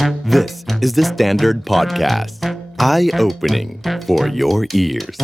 This is the Standard Podcast. Eye opening for your ears.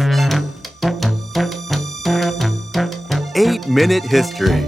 8 Minute History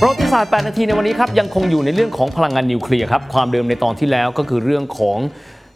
ประวัติศาสตร์ 8 นาทีในวันนี้ครับ ยังคงอยู่ในเรื่องของพลังงานนิวเคลียร์ครับ ความเดิมในตอนที่แล้วก็คือเรื่องของ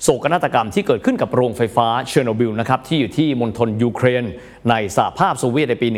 โศกนาฏกรรมที่เกิดขึ้นกับโรงไฟฟ้าเชอร์โนบิลนะครับที่อยู่ที่มณฑลยูเครน ในสหภาพโซเวียตในปี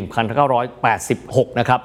1986 นะครับ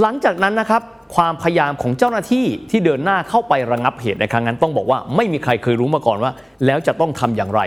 หลังจากนั้นนะครับความพยายามของเจ้าหน้าที่ที่เดินหน้าเข้าไประงับเหตุในครั้งนั้นต้องบอกว่าไม่มีใครเคยรู้มาก่อนว่า แล้วจะต้องทำอย่างไร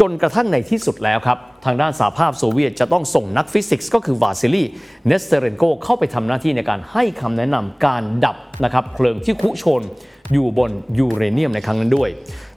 จนกระทั่งในที่สุดแล้วครับ ทางด้านสหภาพโซเวียตจะต้องส่งนักฟิสิกส์ก็คือวาซิลีเนสเตเรนโกเข้าไปทำหน้าที่ในการให้คำแนะนำการดับนะครับเพลิงที่คุโชน อยู่บนยูเรเนียมในครั้งนั้นด้วย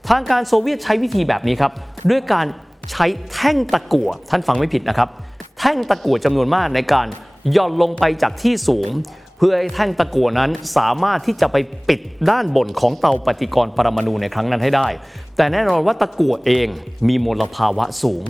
ทางการโซเวียตใช้วิธีแบบนี้ครับด้วยการใช้แท่งตะกั่วท่านฟังไม่ผิดนะครับ แท่งตะกั่วจำนวนมากในการย่อนลงไปจากที่สูง เพื่อให้แท่งตะกั่วนั้นสามารถที่จะไปปิดด้านบนของเตาปฏิกรณ์ปรมาณูในครั้งนั้นให้ได้ แต่แน่นอนว่าตะกั่วเองมีมลภาวะสูง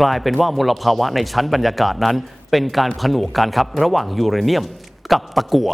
กลายเป็นว่ามลภาวะในชั้นบรรยากาศนั้น เป็นการผนวกกันครับระหว่างยูเรเนียมกับตะกั่ว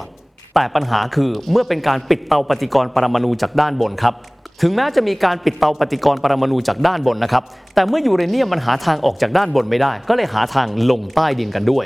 แต่ปัญหาคือเมื่อเป็นการปิดเตาปฏิกรณ์ปรมาณูจากด้านบนครับถึงแม้จะมีการปิดเตาปฏิกรณ์ปรมาณูจากด้านบนนะครับ แต่เมื่อยูเรเนียมมันหาทางออกจากด้านบนไม่ได้ ก็เลยหาทางลงใต้ดินกันด้วย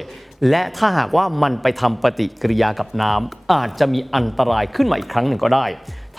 และถ้าหากว่ามันไปทำปฏิกิริยากับน้ำอาจจะมีอันตรายขึ้นมาอีกครั้งหนึ่งก็ได้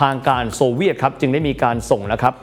ทางการโซเวียตครับจึงได้มีการส่งนะครับ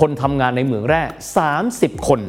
คนทำงานในเหมืองแร่ 30 คน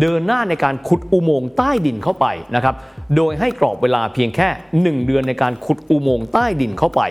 เดินหน้าในการขุดอุโมงค์ใต้ดินเข้าไปนะครับ โดยให้กรอบเวลาเพียงแค่ 1 เดือนในการขุดอุโมงค์ใต้ดินเข้าไป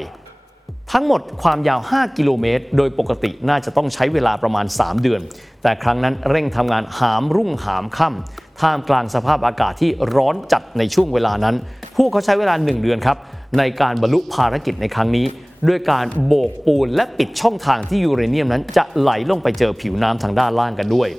ทั้งหมดความยาว 5 กิโลเมตร โดยปกติน่าจะต้องใช้เวลาประมาณ 3 เดือน แต่ครั้งนั้นเร่งทำงานหามรุ่งหามค่ำท่ามกลางสภาพอากาศที่ร้อนจัดในช่วงเวลานั้น พวกเขาใช้เวลา 1 เดือนครับในการบรรลุภารกิจในครั้งนี้ ด้วยการโบกปูนและปิดช่องทางที่ยูเรเนียมนั้นจะไหลลงไปเจอผิวน้ำทางด้านล่างกันด้วย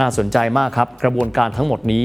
น่าสนใจมากครับ กระบวนการทั้งหมดนี้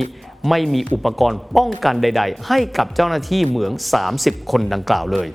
ไม่มีอุปกรณ์ป้องกันใด ๆ ให้กับเจ้าหน้าที่เหมือง 30 คนดังกล่าวเลย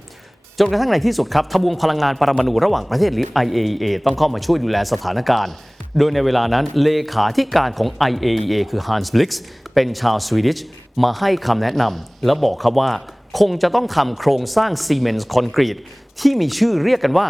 จนกระทั่งในที่สุดครับทบวงพลังงานปรมาณูระหว่างประเทศหรือ IAEA ต้องเข้ามาช่วยดูแลสถานการณ์ โดยในเวลานั้นเลขาธิการของ IAEA คือ Hans Blix เป็นชาว Swedish มาให้คำแนะนำและบอกครับว่า คงจะต้องทำโครงสร้างซีเมนต์คอนกรีตที่มีชื่อเรียกกันว่า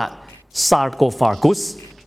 sarcophagus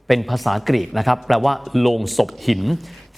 เป็นภาษากรีกนะครับ แปลว่าโลงศพหิน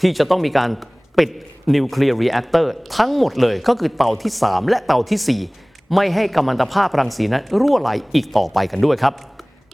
ที่จะต้องมีการปิดnuclear reactor ทั้งหมดเลยก็คือเตาที่ 3 และเตาทีสี่ 4 ไม่ให้กัมมันตภาพรังสีนั้นรั่วไหลอีกต่อไปกันด้วยครับ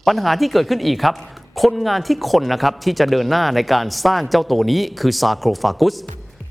ปัญหาที่เกิดขึ้นอีกครับ คนงานที่คนนะครับที่จะเดินหน้าในการสร้างเจ้าตัวนี้คือ sarcophagus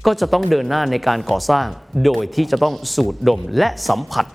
ก็จะต้องเดินหน้าในการก่อสร้าง โดยที่จะต้องสูดดมและสัมผัส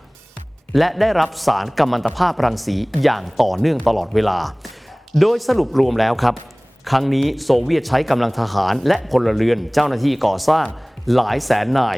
และได้รับสารกัมมันตภาพรังสีอย่างต่อเนื่องตลอดเวลา โดยสรุปรวมแล้วครับ ครั้งนี้โซเวียตใช้กำลังทหารและพลเรือนเจ้าหน้าที่ก่อสร้างหลายแสนนาย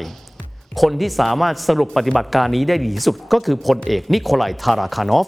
คนที่สามารถสรุปปฏิบัติการนี้ได้ดีที่สุดก็คือพลเอกนิโคลัยทาราคานอฟ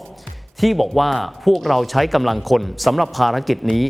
ที่บอกว่าพวกเราใช้กำลังคนสำหรับภารกิจนี้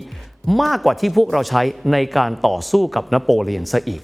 มากกว่าที่พวกเราใช้ในการต่อสู้กับนโปเลียนซะอีก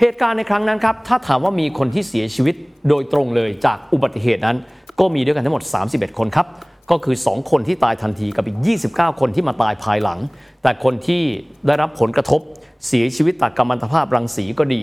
เหตุการณ์ในครั้งนั้นครับถ้าถามว่ามีคนที่เสียชีวิตโดยตรงเลยจากอุบัติเหตุนั้น ก็มีด้วยกันทั้งหมด 31 คนครับ ก็คือ 2 คนที่ตายทันทีกับอีก 29 คนที่มาตายภายหลัง แต่คนที่ได้รับผลกระทบเสียชีวิตจากกัมมันตภาพรังสีก็ดี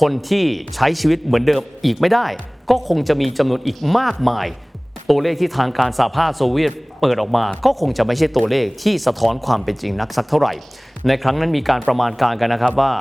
คนที่ใช้ชีวิตเหมือนเดิมอีกไม่ได้ ก็คงจะมีจำนวนอีกมากมาย ตัวเลขที่ทางการสหภาพโซเวียตเปิดออกมา ก็คงจะไม่ใช่ตัวเลขที่สะท้อนความเป็นจริงนักสักเท่าไหร่ ในครั้งนั้นมีการประมาณการกันนะครับว่า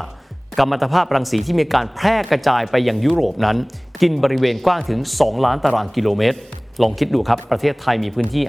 กัมมันตภาพรังสีที่มีการแพร่กระจายไปยังยุโรปนั้น กินบริเวณกว้างถึง 2 ล้านตารางกิโลเมตร ลองคิดดูครับ ประเทศไทยมีพื้นที่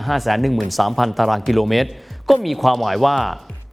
513,000 ตารางกิโลเมตร ก็มีความหมายว่า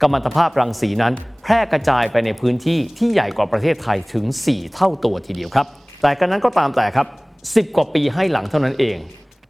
กัมมันตภาพรังสีนั้น แพร่กระจายไปในพื้นที่ที่ใหญ่กว่าประเทศไทยถึง 4 เท่าตัวทีเดียวครับ แต่กันนั้นก็ตามแต่ครับ 10 กว่าปีให้หลังเท่านั้นเอง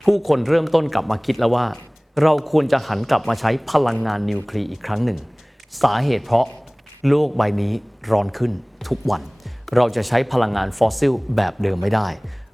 ผู้คนเริ่มต้นกลับมาคิดแล้วว่า เราควรจะหันกลับมาใช้พลังงานนิวเคลียร์อีกครั้งหนึ่ง สาเหตุเพราะโลกใบนี้ร้อนขึ้นทุกวัน เราจะใช้พลังงานฟอสซิลแบบเดิมไม่ได้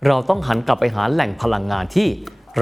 เราต้องหันกลับไปหาแหล่งพลังงานที่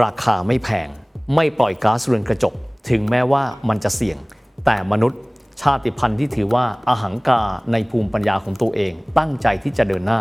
ราคาไม่แพง ไม่ปล่อยก๊าซเรือนกระจก ถึงแม้ว่ามันจะเสี่ยง แต่มนุษย์ชาติพันธุ์ที่ถือว่าอหังการในภูมิปัญญาของตัวเอง ตั้งใจที่จะเดินหน้า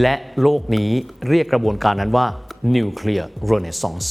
และโลกนี้เรียกกระบวนการนั้นว่า Nuclear Renaissance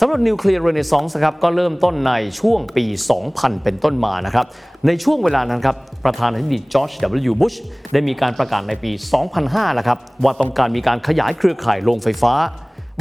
สำหรับ Nuclear Renaissance ครับก็เริ่มต้นในช่วงปี 2000 เป็นต้นมานะครับ ในช่วงเวลานั้นครับ ประธานาธิบดีจอร์จ W. บุชได้มีการประกาศในปี 2005นะครับว่าต้องการมีการขยายเครือข่ายโรงไฟฟ้า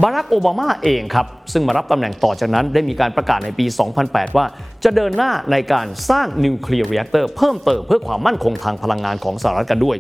บารักโอบามาเองครับ ซึ่งมารับตำแหน่งต่อจากนั้นได้มีการประกาศในปี 2008 ว่า จะเดินหน้าในการสร้าง nuclear reactor เพิ่มเติมเพื่อความมั่นคงทางพลังงานของสหรัฐกันด้วย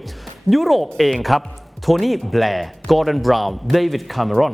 ยุโรปเองครับโทนี่แบลร์กอร์ดอนบราวน์เดวิดคาเมรอน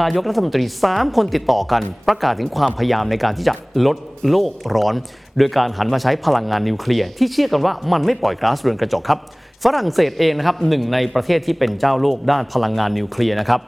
นายกรัฐมนตรี 3 คนติดต่อกันประกาศถึงความพยายามในการที่จะลดโลกร้อน โดยการหันมาใช้พลังงานนิวเคลียร์ที่เชื่อกันว่ามันไม่ปล่อยก๊าซเรือนกระจกครับ ฝรั่งเศสเองนะครับหนึ่งในประเทศที่เป็นเจ้าโลกด้านพลังงานนิวเคลียร์นะครับ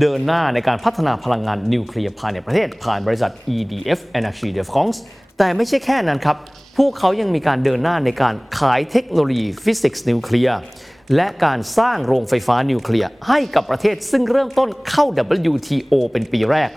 เดินหน้าในการพัฒนาพลังงานนิวเคลียร์ภายในประเทศผ่านบริษัท EDF Energy de France แต่ไม่ใช่แค่นั้นครับ พวกเขายังมีการเดินหน้าในการขายเทคโนโลยีฟิสิกส์นิวเคลียร์และการสร้างโรงไฟฟ้านิวเคลียร์ให้กับประเทศซึ่งเริ่มต้นเข้า WTO เป็นปีแรก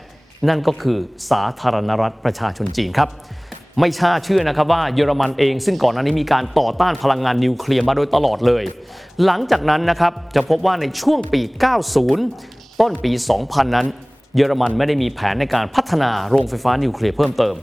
นั่นก็คือสาธารณรัฐประชาชนจีนครับ ไม่ช่าเชื่อนะครับว่าเยอรมันเองซึ่งก่อนหน้านี้มีการต่อต้านพลังงานนิวเคลียร์มาโดยตลอดเลย หลังจากนั้นนะครับจะพบว่าในช่วงปี 90 ต้นปี 2000 นั้น เยอรมันไม่ได้มีแผนในการพัฒนาโรงไฟฟ้านิวเคลียร์เพิ่มเติม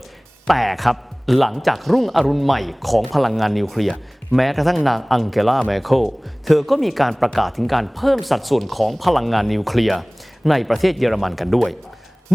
แต่ครับหลังจากรุ่งอรุณใหม่ของพลังงานนิวเคลียร์แม้กระทั่งนางอังเกลาแมร์เคิลเธอก็มีการประกาศถึงการเพิ่มสัดส่วนของพลังงานนิวเคลียร์ในประเทศเยอรมันกันด้วย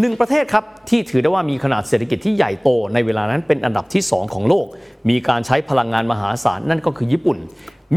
หนึ่งประเทศครับ ที่ถือได้ว่ามีขนาดเศรษฐกิจที่ใหญ่โตในเวลานั้นเป็นอันดับที่ 2 ของโลก มีการใช้พลังงานมหาศาลนั่นก็คือญี่ปุ่น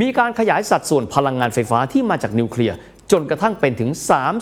มีการขยายสัดส่วนพลังงานไฟฟ้าที่มาจากนิวเคลียร์จนกระทั่งเป็นถึง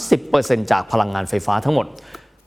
30%จากพลังงานไฟฟ้าทั้งหมด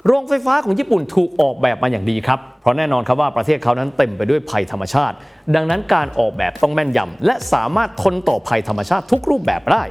โรงไฟฟ้าของญี่ปุ่นถูกออกแบบมาอย่างดีครับ เพราะแน่นอนครับว่าประเทศเขานั้นเต็มไปด้วยภัยธรรมชาติ ดังนั้นการออกแบบต้องแม่นยำและสามารถทนต่อภัยธรรมชาติทุกรูปแบบได้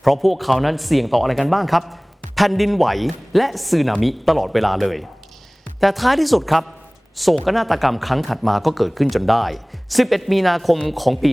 เพราะพวกเขานั้นเสี่ยงต่ออะไรกันบ้างครับ ผ่นดินไหวและสึนามิตลอดเวลาเลย แต่ท้ายที่สุดครับ โศกนาฏกรรมครั้งถัดมาก็เกิดขึ้นจนได้ 11 มีนาคมของปี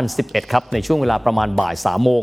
2011 ครับ ในช่วงเวลาประมาณบ่าย3โมง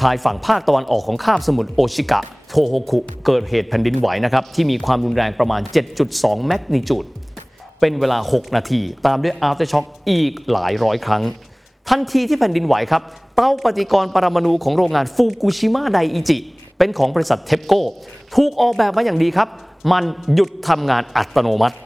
ชายฝั่งภาคตะวันออกของคาบสมุทรโอชิกะ โทโฮคุ เกิดเหตุแผ่นดินไหวนะครับที่มีความรุนแรงประมาณ 7.2 แมกนิจูด เป็นเวลา 6 นาที ตามด้วย aftershock อีกหลายร้อยครั้ง ทันทีที่แผ่นดินไหวครับ เตาปฏิกรณ์ปรมาณูของโรงงานฟูกุชิมะไดอิจิ เป็นของบริษัทเทปโก้ถูกออกแบบมาอย่างดีครับ มันหยุดทำงานอัตโนมัติ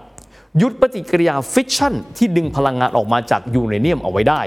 หยุดปฏิกิริยาฟิชชั่น ที่ดึงพลังงานออกมาจากยูเรเนียมเอาไว้ได้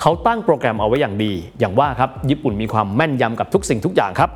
เขาตั้งโปรแกรมเอาไว้อย่างดี อย่างว่าครับญี่ปุ่นมีความแม่นยำกับทุกสิ่งทุกอย่างครับ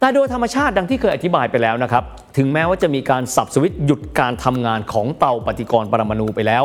แต่โดยธรรมชาติดังที่เคยอธิบายไปแล้วนะครับ ถึงแม้ว่าจะมีการสับสวิตช์หยุดการทำงานของเตาปฏิกรณ์ปรมาณูไปแล้ว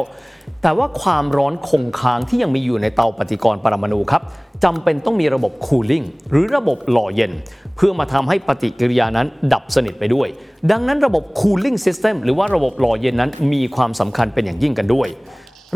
แต่ว่าความร้อนคงค้างที่ยังมีอยู่ในเตาปฏิกรณ์ปรมาณูครับจำเป็นต้องมีระบบ cooling หรือระบบหล่อเย็น เพื่อมาทำให้ปฏิกิริยานั้นดับสนิทไปด้วย ดังนั้นระบบ cooling system หรือว่าระบบหล่อเย็นนั้นมีความสำคัญเป็นอย่างยิ่งกันด้วย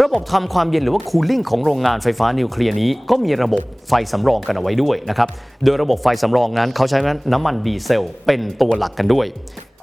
ระบบทำความเย็นหรือว่า cooling ของโรงงานไฟฟ้านิวเคลียร์นี้ ก็มีระบบไฟสำรองกันเอาไว้ด้วยนะครับ โดยระบบไฟสำรองนั้น เขาใช้น้ำมันดีเซลเป็นตัวหลักกันด้วย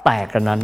แต่กระนั้น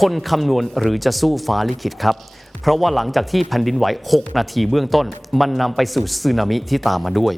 คนคำนวณหรือจะสู้ฟ้าลิขิตครับ เพราะว่าหลังจากที่แผ่นดินไหว 6 นาทีเบื้องต้น มันนำไปสู่สึนามิที่ตามมาด้วย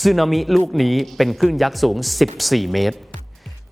สึนามิลูกนี้เป็นคลื่นยักษ์สูง 14 เมตร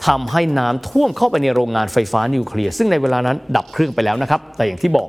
ทำให้น้ำท่วมเข้าไปในโรงงานไฟฟ้านิวเคลียร์ซึ่งในเวลานั้นดับเครื่องไปแล้วนะครับ แต่อย่างที่บอก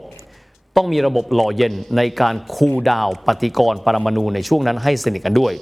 ต้องมีระบบหล่อเย็นในการคูลดาวปฏิกรณ์ปรมาณูในช่วงนั้นให้สนิทกันด้วย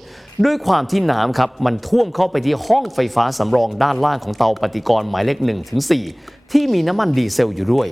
ด้วยความที่น้ำครับมันท่วมเข้าไปที่ห้องไฟฟ้าสำรองด้านล่างของเตาปฏิกรณ์หมายเลข1ถึง4ที่มีน้ำมันดีเซลอยู่ด้วย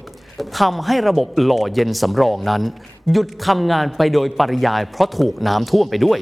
ทำให้ระบบหล่อเย็นสำรองนั้น หยุดทำงานไปโดยปริยายเพราะถูกน้ำท่วมไปด้วย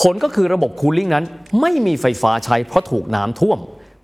ผลก็คือระบบคูลิ่งนั้นไม่มีไฟฟ้าใช้เพราะถูกน้ำท่วม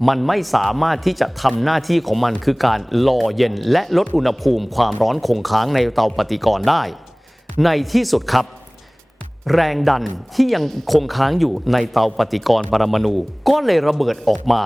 มันไม่สามารถที่จะทำหน้าที่ของมันคือการหล่อเย็น และลดอุณหภูมิความร้อนคงค้างในเตาปฏิกรณ์ได้ ในที่สุดครับ แรงดันที่ยังคงค้างอยู่ในเตาปฏิกรณ์ปรมาณูก็เลยระเบิดออกมา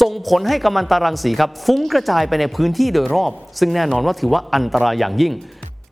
ส่งผลให้กัมมันตรังสีครับ ฟุ้งกระจายไปในพื้นที่โดยรอบ ซึ่งแน่นอนว่าถือว่าอันตรายอย่างยิ่ง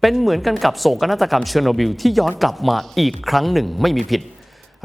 เป็นเหมือนกันกับโศกนาฏกรรมเชอร์โนบิลที่ย้อนกลับมาอีกครั้งหนึ่งไม่มีผิด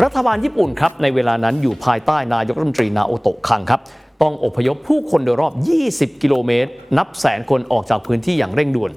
รัฐบาลญี่ปุ่นครับในเวลานั้นอยู่ภายใต้นายกรัฐมนตรีนาโอโตะคังครับต้องอพยพผู้คนโดยรอบ 20 กิโลเมตร นับแสนคนออกจากพื้นที่อย่างเร่งด่วน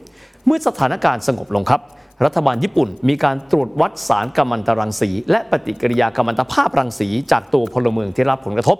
เมื่อสถานการณ์สงบลงครับ รัฐบาลญี่ปุ่นมีการตรวจวัดสารกัมมันตรังสี และปฏิกิริยากัมมันตภาพรังสี จากตัวพลเมืองที่รับผลกระทบ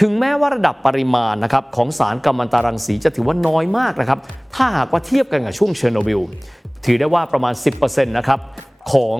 ถึงแม้ว่าระดับปริมาณนะครับของสารกัมมันตรังสีจะถือว่าน้อยมากนะครับ ถ้าหากว่าเทียบกันกับช่วงเชอร์โนบิล ถือได้ว่าประมาณ 10%นะครับของ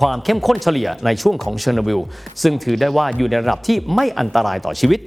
ความเข้มข้นเฉลี่ยในช่วงของเชอร์โนบิลซึ่งถือได้ว่าอยู่ในระดับที่ไม่อันตรายต่อชีวิต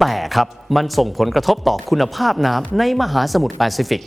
แต่ครับมันส่งผลกระทบต่อคุณภาพน้ำในมหาสมุทรแปซิฟิก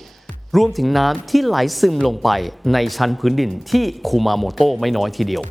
รวมถึงน้ำที่ไหลซึมลงไปในชั้นพื้นดินที่คูมาโมโตไม่น้อยทีเดียว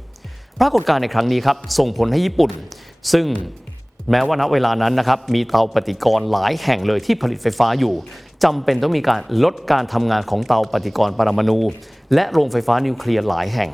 ปรากฏการณ์ในครั้งนี้ครับส่งผลให้ญี่ปุ่น ซึ่งแม้ว่าณเวลานั้นนะครับมีเตาปฏิกรณ์หลายแห่งเลยที่ผลิตไฟฟ้าอยู่จำเป็นต้องมีการลดการทำงานของเตาปฏิกรณ์ปรมาณูและโรงไฟฟ้านิวเคลียร์หลายแห่ง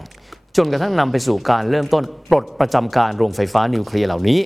จนกระทั่งนำไปสู่การเริ่มต้นปลดประจำการโรงไฟฟ้านิวเคลียร์เหล่านี้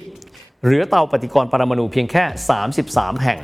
เหลือเตาปฏิกรณ์ปรมาณูเพียงแค่ 33 แห่ง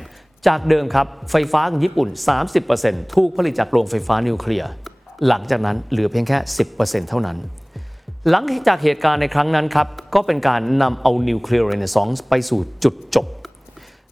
จากเดิมครับไฟฟ้าของญี่ปุ่น 30%ถูกผลิตจากโรงไฟฟ้านิวเคลียร์หลังจากนั้นเหลือเพียงแค่ 10%เท่านั้น หลังจากเหตุการณ์ในครั้งนั้นครับก็เป็นการนำเอา Nuclear Renaissance ไปสู่จุดจบ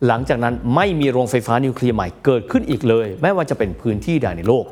หลังจากนั้นไม่มีโรงไฟฟ้านิวเคลียร์ใหม่เกิดขึ้นอีกเลยแม้ว่าจะเป็นพื้นที่ใดในโลก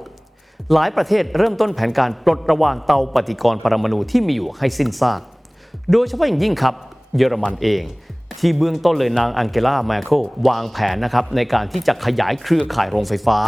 หลายประเทศเริ่มต้นแผนการปลดระวางเตาปฏิกรณ์ปรมาณูที่มีอยู่ให้สิ้นซาก โดยเฉพาะอย่างยิ่งครับเยอรมันเอง ที่เบื้องต้นเลยนางอังเกลาแมเคิลวางแผนนะครับในการที่จะขยายเครือข่ายโรงไฟฟ้า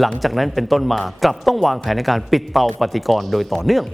หลังจากนั้นเป็นต้นมากลับต้องวางแผนในการปิดเตาปฏิกรณ์โดยต่อเนื่อง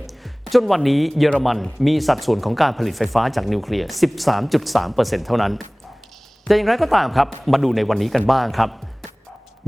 จนวันนี้เยอรมันมีสัดส่วนของการผลิตไฟฟ้าจากนิวเคลียร์ 13.3%เท่านั้น แต่อย่างไรก็ตามครับมาดูในวันนี้กันบ้างครับ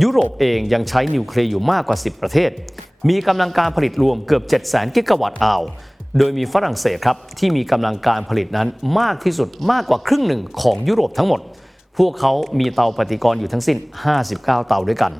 ยุโรปเองยังใช้นิวเคลียร์อยู่มากกว่า 10 ประเทศ มีกำลังการผลิตรวมเกือบ 7 0 0 0 0 กิกะวัตต์อาวโดยมีฝรั่งเศสครับที่มีกำลังการผลิตนั้นมากที่สุดมากกว่าครึ่งหนึ่งของยุโรปทั้งหมด พวกเขามีเตาปฏิกรณ์อยู่ทั้งสิ้น 59 เตาด้วยกัน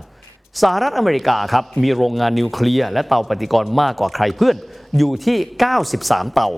สหรัฐอเมริกาครับมีโรงงานนิวเคลียร์และเตาปฏิกรณ์มากกว่าใครเพื่อน อยู่ที่ 93 เตา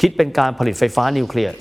คิดเป็นการผลิตไฟฟ้านิวเคลียร์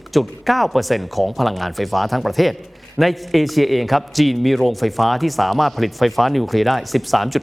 30.9%ของพลังงานไฟฟ้าทั้งประเทศ ในเอเชียเองครับจีนมีโรงไฟฟ้าที่สามารถผลิตไฟฟ้านิวเคลียร์ได้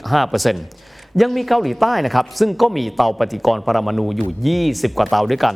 13.5%ยังมีเกาหลีใต้นะครับซึ่งก็มีเตาปฏิกรณ์ปรมาณูอยู่ 20 กว่าเตาด้วยกัน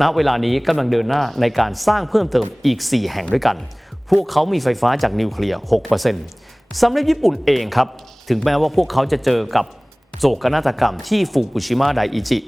ณ เวลานี้กำลังเดินหน้าในการสร้างเพิ่มเติมอีก 4 แห่งด้วยกัน พวกเขามีไฟฟ้าจากนิวเคลียร์ 6%สำหรับญี่ปุ่นเองครับถึงแม้ว่าพวกเขาจะเจอกับโศกนาฏกรรมที่ฟุกุชิมะไดอิจิ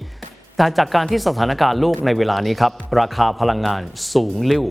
แต่จากการที่สถานการณ์โลกในเวลานี้ครับราคาพลังงานสูงลิ่ว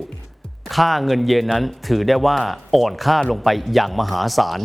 ค่าเงินเยนนั้นถือได้ว่าอ่อนค่าลงไปอย่างมหาศาล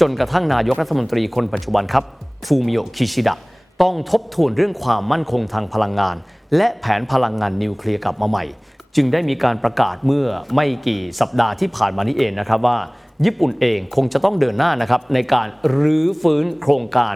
จนกระทั่งนายกรัฐมนตรีคนปัจจุบันครับฟูมิโอคิชิดะต้องทบทวนเรื่องความมั่นคงทางพลังงาน และแผนพลังงานนิวเคลียร์กลับมาใหม่ จึงได้มีการประกาศเมื่อไม่กี่สัปดาห์ที่ผ่านมานี้เองนะครับว่า ญี่ปุ่นเองคงจะต้องเดินหน้านะครับในการรื้อฟื้นโครงการ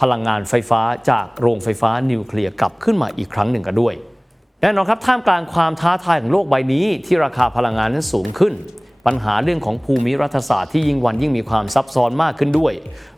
พลังงานไฟฟ้าจากโรงไฟฟ้านิวเคลียร์กลับขึ้นมาอีกครั้งหนึ่งกันด้วย แน่นอนครับท่ามกลางความท้าทายของโลกใบนี้ ที่ราคาพลังงานนั้นสูงขึ้น ปัญหาเรื่องของภูมิรัฐศาสตร์ที่ยิ่งวันยิ่งมีความซับซ้อนมากขึ้นด้วย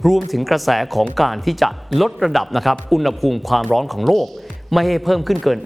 รวมถึงกระแสของการที่จะลดระดับนะครับอุณหภูมิความร้อนของโลก ไม่ให้เพิ่มขึ้นเกิน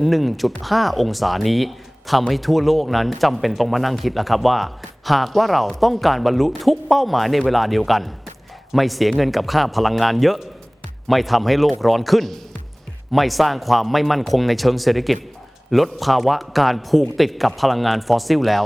1.5 องศานี้ทำให้ทั่วโลกนั้นจำเป็นต้องมานั่งคิดแล้วครับว่า หากว่าเราต้องการบรรลุทุกเป้าหมายในเวลาเดียวกัน ไม่เสียเงินกับค่าพลังงานเยอะ ไม่ทำให้โลกร้อนขึ้น ไม่สร้างความไม่มั่นคงในเชิงเศรษฐกิจ ลดภาวะการผูกติดกับพลังงานฟอสซิลแล้ว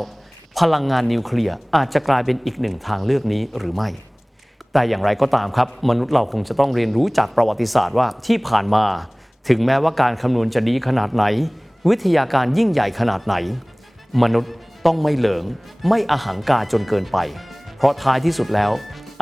พลังงานนิวเคลียร์อาจจะกลายเป็นอีกหนึ่งทางเลือกนี้หรือไม่ แต่อย่างไรก็ตามครับ มนุษย์เราคงจะต้องเรียนรู้จากประวัติศาสตร์ว่าที่ผ่านมา ถึงแม้ว่าการคำนวณจะดีขนาดไหน วิทยาการยิ่งใหญ่ขนาดไหน มนุษย์ต้องไม่เหลิง ไม่อหังการจนเกินไป เพราะท้ายที่สุดแล้ว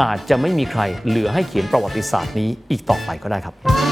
อาจจะไม่มีใครเหลือให้เขียนประวัติศาสตร์นี้อีกต่อไปก็ได้ครับ